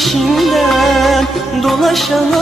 peşinden dolaşan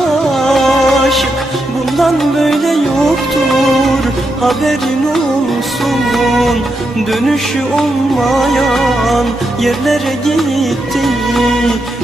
aşık. Bundan böyle yoktur haberin olsun. Dönüşü olmayan yerlere gitti.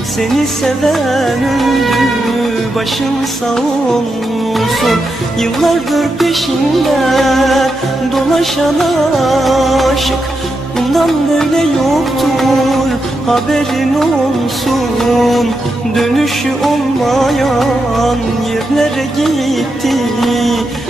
Seni seven öldü başın sağ olsun. Yıllardır peşinden dolaşan aşık Bundan böyle yoktur haberin olsun. Dönüşü olmayan yerlere gitti.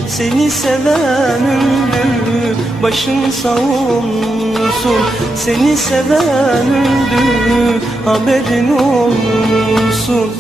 Seni seven öldü başın sağ olsun. Seni seven öldü haberin olsun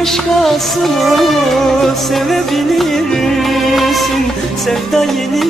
başkasını sevebilirsin. Sevda yeni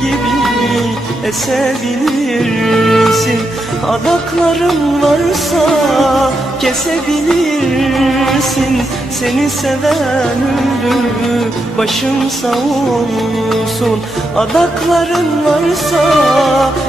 gibi esebilirsin. Adakların varsa kesebilirsin. Seni seven öldü başın sağ olsun. Adakların varsa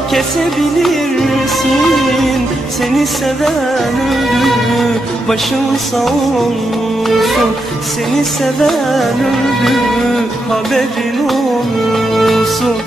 kesebilirsin. Seni seven öldü başın sağ olsun Seni seven öldü haberin olsun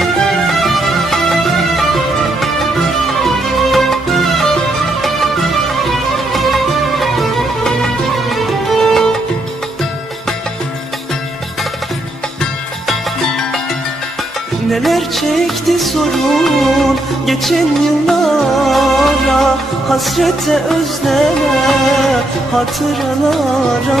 Neler çekti sorun geçen yıllara? Hasrete özleme hatıralara.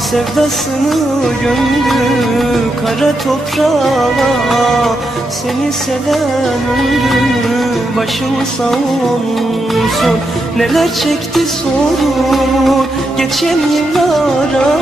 Sevdasını gömdü kara toprağa. Seni seven öldü başın sağ olsun. Neler çekti sorun geçen yıllara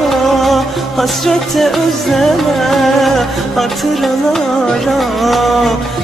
Hasrete özleme hatıralara.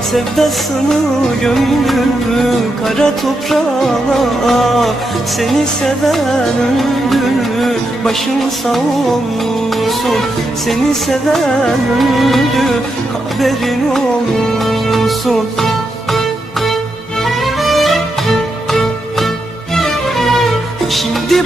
Sevdasını gömdü kara toprağa Seni seven öldü başın sağ olsun. Seni seven öldü haberin olsun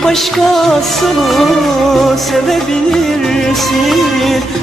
başkasını sevebilirsin.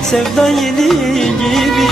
Sevda yeli gibi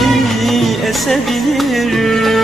esebilirsin.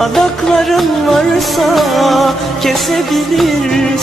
Adakların varsa kesebilirsin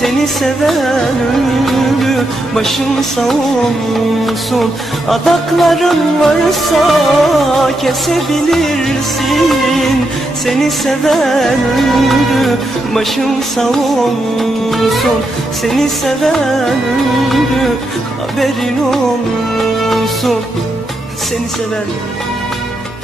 Seni seven öldü başın sağ olsun. Adakların varsa kesebilirsin. Seni seven öldü başın sağ olsun. Seni seven öldü haberin olsun. Seni seven,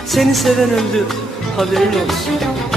seni seven öldü haberin olsun